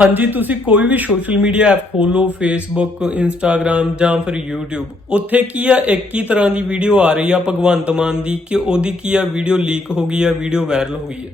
ਹਾਂਜੀ, ਤੁਸੀਂ ਕੋਈ ਵੀ ਸੋਸ਼ਲ ਮੀਡੀਆ ਐਪ ਖੋਲੋ ਫੇਸਬੁੱਕ ਇੰਸਟਾਗ੍ਰam ਜਾਂ ਫਿਰ YouTube, ਉੱਥੇ ਕੀ ਆ, ਇੱਕ ਹੀ ਤਰ੍ਹਾਂ ਦੀ ਵੀਡੀਓ ਆ ਰਹੀ ਆ ਭਗਵੰਤ ਮਾਨ ਦੀ ਕਿ ਉਹਦੀ ਕੀ ਆ ਵੀਡੀਓ ਲੀਕ ਹੋ ਗਈ ਆ ਵੀਡੀਓ ਵਾਇਰਲ ਹੋ ਗਈ ਆ।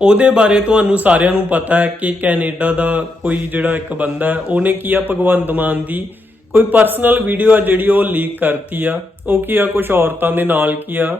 ਉਹਦੇ ਬਾਰੇ ਤੁਹਾਨੂੰ ਸਾਰਿਆਂ ਨੂੰ ਪਤਾ ਹੈ ਕਿ ਕੈਨੇਡਾ ਦਾ ਕੋਈ ਜਿਹੜਾ ਇੱਕ ਬੰਦਾ ਹੈ, ਉਹਨੇ ਕੀ ਆ, ਭਗਵੰਤ ਮਾਨ ਦੀ ਕੋਈ ਪਰਸਨਲ ਵੀਡੀਓ ਆ ਜਿਹੜੀ ਉਹ ਲੀਕ ਕਰਤੀ ਆ। ਉਹ ਕੀ ਆ ਕੁਝ ਔਰਤਾਂ ਦੇ ਨਾਲ ਕੀ ਆ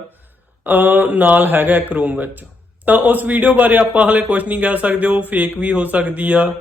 ਨਾਲ ਹੈਗਾ ਇੱਕ ਰੂਮ ਵਿੱਚ। ਤਾਂ ਉਸ ਵੀਡੀਓ ਬਾਰੇ ਆਪਾਂ ਹਲੇ ਕੁਝ ਨਹੀਂ ਕਹਿ ਸਕਦੇ, ਉਹ ਫੇਕ ਵੀ ਹੋ ਸਕਦੀ ਆ।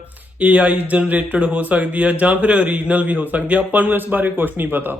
AI ਜਨਰੇਟਡ ਹੋ ਸਕਦੀ ਹੈ ਜਾਂ ਫਿਰ ਓਰੀਜਨਲ ਵੀ ਹੋ ਸਕਦੀ ਆ, ਆਪਾਂ ਨੂੰ ਇਸ ਬਾਰੇ ਕੁਝ ਨਹੀਂ ਪਤਾ।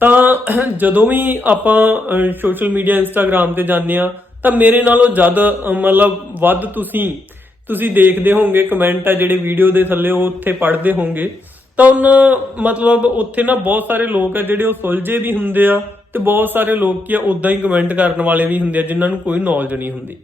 ਤਾਂ ਜਦੋਂ ਵੀ ਆਪਾਂ ਸੋਸ਼ਲ ਮੀਡੀਆ ਇੰਸਟਾਗ੍ਰam ਤੇ ਜਾਂਦੇ ਆ, ਤਾਂ ਮੇਰੇ ਨਾਲੋਂ ਜਦ ਮਤਲਬ ਵੱਧ ਤੁਸੀਂ ਤੁਸੀਂ ਦੇਖਦੇ ਹੋਵੋਗੇ ਕਮੈਂਟ ਆ ਜਿਹੜੇ ਵੀਡੀਓ ਦੇ ਥੱਲੇ, ਉਹ ਉੱਥੇ ਪੜ੍ਹਦੇ ਹੋਵੋਗੇ, ਤਾਂ ਉਹਨਾਂ, ਮਤਲਬ ਉੱਥੇ ਨਾ ਬਹੁਤ ਸਾਰੇ ਲੋਕ ਆ ਜਿਹੜੇ ਉਹ ਸੁਲਝੇ ਵੀ ਹੁੰਦੇ ਆ ਤੇ ਬਹੁਤ ਸਾਰੇ ਲੋਕ ਕੀ ਆ ਉਦਾਂ ਹੀ ਕਮੈਂਟ ਕਰਨ ਵਾਲੇ ਵੀ ਹੁੰਦੇ ਆ, ਜਿਨ੍ਹਾਂ ਨੂੰ ਕੋਈ ਨੌਲੇਜ ਨਹੀਂ ਹੁੰਦੀ।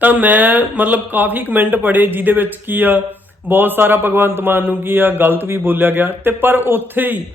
ਤਾਂ ਮੈਂ, ਮਤਲਬ ਕਾਫੀ ਕਮੈਂਟ ਪੜ੍ਹੇ, ਜਿਹਦੇ ਵਿੱਚ ਕੀ ਆ ਬਹੁਤ ਸਾਰਾ ਭਗਵੰਤ ਮਾਨ ਨੂੰ ਕੀ ਆ, ਗਲਤ ਵੀ ਬੋਲਿਆ ਗਿਆ ਤੇ ਪਰ ਉੱਥੇ ਹੀ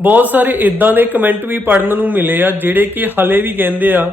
ਬਹੁਤ ਸਾਰੇ ਇਦਾਂ ਦੇ ਕਮੈਂਟ ਵੀ ਪੜਨ ਨੂੰ ਮਿਲੇ ਆ, ਜਿਹੜੇ ਕਿ ਹਲੇ ਵੀ ਕਹਿੰਦੇ ਆ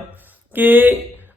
ਕਿ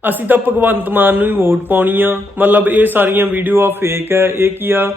ਅਸੀਂ ਤਾਂ ਭਗਵੰਤ ਮਾਨ ਨੂੰ ਹੀ ਵੋਟ ਪਾਉਣੀ ਆ। ਮਤਲਬ ਇਹ ਸਾਰੀਆਂ ਵੀਡੀਓ ਆ ਫੇਕ ਹੈ, ਇਹ ਕੀ ਆ,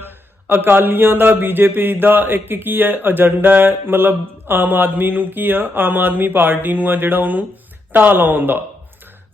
ਅਕਾਲੀਆਂ ਦਾ, ਬੀਜੇਪੀ ਦਾ ਇੱਕ ਕੀ ਹੈ ਏਜੰਡਾ ਹੈ, ਮਤਲਬ ਆਮ ਆਦਮੀ ਨੂੰ ਕੀ ਆ, ਆਮ ਆਦਮੀ ਪਾਰਟੀ ਨੂੰ ਆ ਜਿਹੜਾ ਉਹਨੂੰ ਢਾਹ ਲਾਉਣ ਦਾ।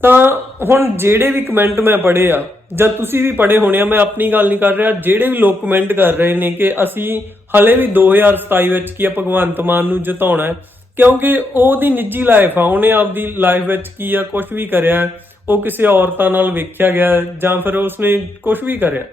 ਤਾਂ ਹੁਣ ਜਿਹੜੇ ਵੀ ਕਮੈਂਟ ਮੈਂ ਪੜ੍ਹੇ ਆ ਜਾਂ ਤੁਸੀਂ ਵੀ ਪੜ੍ਹੇ ਹੋਣੇ ਆ, ਮੈਂ ਆਪਣੀ ਗੱਲ ਨਹੀਂ ਕਰ ਰਿਹਾ, ਜਿਹੜੇ ਵੀ ਲੋਕ ਕਮੈਂਟ ਕਰ ਰਹੇ ਨੇ ਕਿ ਅਸੀਂ ਹਲੇ ਵੀ 2027 ਵਿੱਚ ਕੀ ਆ, ਭਗਵੰਤ ਮਾਨ ਨੂੰ ਜਿਤਾਉਣਾ ਹੈ, ਕਿਉਂਕਿ ਉਹਦੀ ਨਿੱਜੀ ਲਾਈਫ ਆ, ਉਹਨੇ ਆਪਦੀ ਲਾਈਫ ਵਿੱਚ ਕੀ ਆ ਕੁਝ ਵੀ ਕਰਿਆ, ਉਹ ਕਿਸੇ ਔਰਤਾਂ ਨਾਲ ਵੇਖਿਆ ਗਿਆ, ਜਾਂ ਫਿਰ ਉਸਨੇ ਕੁਝ ਵੀ ਕਰਿਆ।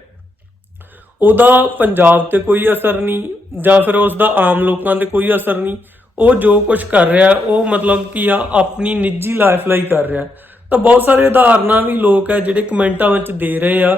ਉਹਦਾ ਪੰਜਾਬ ਤੇ ਕੋਈ ਅਸਰ ਨਹੀਂ, ਜਾਂ ਫਿਰ ਉਸ ਦਾ ਆਮ ਲੋਕਾਂ ਤੇ ਕੋਈ ਅਸਰ ਨਹੀਂ, ਉਹ ਜੋ ਕੁਝ ਕਰ ਰਿਹਾ, ਉਹ ਮਤਲਬ ਕੀ ਆ, ਆਪਣੀ ਨਿੱਜੀ ਲਾਈਫ ਲਈ ਕਰ ਰਿਹਾ। ਤਾਂ ਬਹੁਤ ਸਾਰੇ ਉਦਾਹਰਨਾਂ ਵੀ ਲੋਕ ਹੈ ਜਿਹੜੇ ਕਮੈਂਟਾਂ ਵਿੱਚ ਦੇ ਰਹੇ ਆ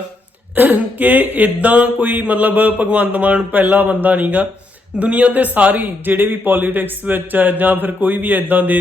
ਕਿ ਇਦਾਂ ਕੋਈ ਮਤਲਬ ਭਗਵੰਤ ਮਾਨ ਪਹਿਲਾ ਬੰਦਾ ਨਹੀਂਗਾ। ਦੁਨੀਆ ਦੇ ਸਾਰੀ ਜਿਹੜੇ ਵੀ ਪੋਲਿਟਿਕਸ ਵਿੱਚ ਹੈ ਜਾਂ ਫਿਰ ਕੋਈ ਵੀ ਇਦਾਂ ਦੇ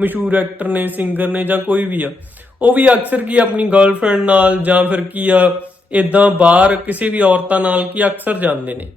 ਮਸ਼ਹੂਰ ਐਕਟਰ ਨੇ ਸਿੰਗਰ ਨੇ ਜਾਂ ਕੋਈ ਵੀ ਆ, ਉਹ ਵੀ ਅਕਸਰ ਕੀ ਆਪਣੀ ਗਰਲਫ੍ਰੈਂਡ ਨਾਲ ਜਾਂ ਫਿਰ ਕੀ ਆ ਇਦਾਂ ਬਾਹਰ ਕਿਸੇ ਵੀ ਔਰਤਾਂ ਨਾਲ ਕੀ ਅਕਸਰ ਜਾਂਦੇ ਨੇ।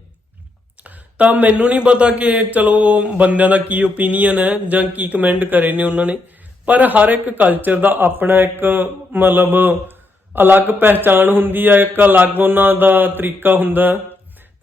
ਤਾਂ ਮੈਨੂੰ ਨਹੀਂ ਪਤਾ ਕਿ ਚਲੋ ਬੰਦਿਆਂ ਦਾ ਕੀ ਓਪੀਨੀਅਨ ਹੈ ਜਾਂ ਕੀ ਕਮੈਂਟ ਕਰੇ ਨੇ ਉਹਨਾਂ ਨੇ। ਪਰ ਹਰ ਇੱਕ ਕਲਚਰ ਦਾ ਆਪਣਾ ਇੱਕ ਮਤਲਬ ਅਲੱਗ ਪਹਿਚਾਣ ਹੁੰਦੀ ਹੈ ਇੱਕ ਅਲੱਗ ਉਹਨਾਂ ਦਾ ਤਰੀਕਾ ਹੁੰਦਾ ਹੈ।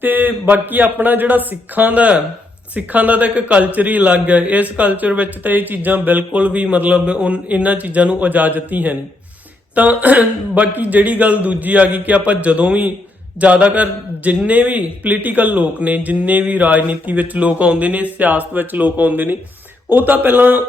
ਤੇ ਬਾਕੀ ਆਪਣਾ ਜਿਹੜਾ ਸਿੱਖਾਂ ਦਾ ਸਿੱਖਾਂ ਦਾ ਤਾਂ ਇੱਕ ਕਲਚਰ ਹੀ ਅਲੱਗ ਹੈ ਇਸ ਕਲਚਰ ਵਿੱਚ ਤਾਂ ਇਹ ਚੀਜ਼ਾਂ ਬਿਲਕੁਲ ਵੀ ਮਤਲਬ ਉਨ- ਇਹਨਾਂ ਚੀਜ਼ਾਂ ਨੂੰ ਇਜਾਜ਼ਤ ਹੀ ਹੈ ਨਹੀਂ ਤਾਂ ਬਾਕੀ ਜਿਹੜੀ ਗੱਲ ਦੂਜੀ ਆ ਗਈ ਕਿ ਆਪਾਂ ਜਦੋਂ ਵੀ ਜ਼ਿਆਦਾਤਰ ਜਿੰਨੇ ਵੀ ਪੋਲੀਟੀਕਲ ਲੋਕ ਨੇ, ਜਿੰਨੇ ਵੀ ਰਾਜਨੀਤੀ ਵਿੱਚ ਲੋਕ ਆਉਂਦੇ ਨੇ, ਸਿਆਸਤ ਵਿੱਚ ਲੋਕ ਆਉਂਦੇ ਨੇ, ਉਹ ਤਾਂ ਪਹਿਲਾਂ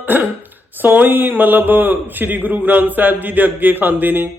ਸੌ ਮਤਲਬ ਸ੍ਰੀ ਗੁਰੂ ਗ੍ਰੰਥ ਸਾਹਿਬ ਜੀ ਦੇ ਅੱਗੇ ਖਾਂਦੇ ਨੇ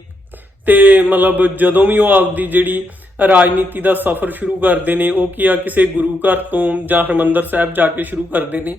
ਤੇ ਮਤਲਬ ਜਦੋਂ ਵੀ ਉਹ ਆਪਦੀ ਜਿਹੜੀ ਰਾਜਨੀਤੀ ਦਾ ਸਫ਼ਰ ਸ਼ੁਰੂ ਕਰਦੇ ਨੇ, ਉਹ ਕੀ ਆ, ਕਿਸੇ ਗੁਰੂ ਘਰ ਤੋਂ ਜਾਂ ਹਰਮੰਦਰ ਸਾਹਿਬ ਜਾ ਕੇ ਸ਼ੁਰੂ ਕਰਦੇ ਨੇ,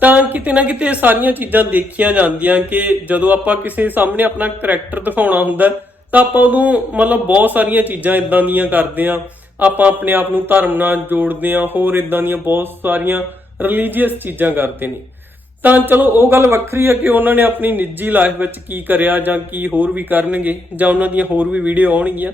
ਤਾਂ ਕਿਤੇ ਨਾ ਕਿਤੇ ਸਾਰੀਆਂ ਚੀਜ਼ਾਂ ਦੇਖੀਆਂ ਜਾਂਦੀਆਂ ਕਿ ਜਦੋਂ ਆਪਾਂ ਕਿਸੇ ਸਾਹਮਣੇ ਆਪਣਾ ਕਰੈਕਟਰ ਦਿਖਾਉਣਾ ਹੁੰਦਾ, ਤਾਂ ਆਪਾਂ ਉਦੋਂ ਮਤਲਬ ਬਹੁਤ ਸਾਰੀਆਂ ਚੀਜ਼ਾਂ ਇਦਾਂ ਦੀਆਂ ਕਰਦੇ ਆ ਆਪਾਂ ਆਪਣੇ ਆਪ ਨੂੰ ਧਰਮ ਨਾਲ ਜੋੜਦੇ ਆ ਹੋਰ ਇਦਾਂ ਦੀਆਂ ਬਹੁਤ ਸਾਰੀਆਂ ਰਿਲੀਜੀਅਸ ਚੀਜ਼ਾਂ ਕਰਦੇ ਨੇ। ਤਾਂ ਚਲੋ ਉਹ ਗੱਲ ਵੱਖਰੀ ਹੈ ਕਿ ਉਹਨਾਂ ਨੇ ਆਪਣੀ ਨਿੱਜੀ ਲਾਈਫ ਵਿੱਚ ਕੀ ਕਰਿਆ ਜਾਂ ਕੀ ਹੋਰ ਵੀ ਕਰਨਗੇ ਜਾਂ ਉਹਨਾਂ ਦੀਆਂ ਹੋਰ ਵੀ ਵੀਡੀਓ ਆਉਣਗੀਆਂ।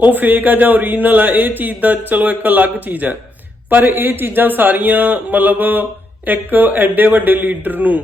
ਉਹ ਫੇਕ ਹੈ ਜਾਂ ਓਰੀਜਨਲ ਹੈ ਇਹ ਚੀਜ਼ ਦਾ ਚਲੋ ਇੱਕ ਅਲੱਗ ਚੀਜ਼ ਹੈ। ਪਰ ਇਹ ਚੀਜ਼ਾਂ ਸਾਰੀਆਂ ਮਤਲਬ ਇੱਕ ਐਡੇ ਵੱਡੇ ਲੀਡਰ ਨੂੰ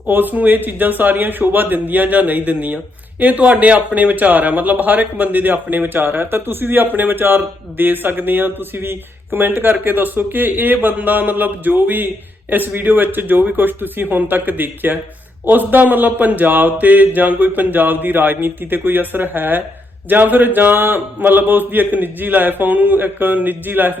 ਉਸ ਨੂੰ ਇਹ ਚੀਜ਼ਾਂ ਸਾਰੀਆਂ ਸ਼ੋਭਾ ਦਿੰਦੀਆਂ ਜਾਂ ਨਹੀਂ ਦਿੰਦੀਆਂ, ਇਹ ਤੁਹਾਡੇ ਆਪਣੇ ਵਿਚਾਰ ਹੈ ਮਤਲਬ ਹਰ ਇੱਕ ਬੰਦੇ ਦੇ ਆਪਣੇ ਵਿਚਾਰ ਹੈ ਤਾਂ ਤੁਸੀਂ ਵੀ ਆਪਣੇ ਵਿਚਾਰ ਦੇ ਸਕਦੇ ਆ। ਤੁਸੀਂ ਵੀ ਕਮੈਂਟ ਕਰਕੇ ਦੱਸੋ ਕਿ ਇਹ ਬੰਦਾ ਮਤਲਬ ਜੋ ਵੀ ਇਸ ਵੀਡੀਓ ਵਿੱਚ ਜੋ ਵੀ ਕੁਝ ਤੁਸੀਂ ਹੁਣ ਤੱਕ ਦੇਖਿਆ ਹੈ, ਉਸ ਦਾ ਮਤਲਬ ਪੰਜਾਬ ਤੇ ਜਾਂ ਕੋਈ ਪੰਜਾਬ ਦੀ ਰਾਜਨੀਤੀ ਤੇ ਕੋਈ ਅਸਰ ਹੈ? ਜਾਂ ਫਿਰ ਜਾਂ ਮਤਲਬ ਉਸ ਦੀ ਇੱਕ ਨਿੱਜੀ ਲਾਈਫ ਆ ਉਹਨੂੰ ਇੱਕ ਨਿੱਜੀ ਲਾਈਫ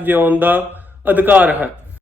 ਜਿਉਣ ਦਾ ਅਧਿਕਾਰ ਹੈ?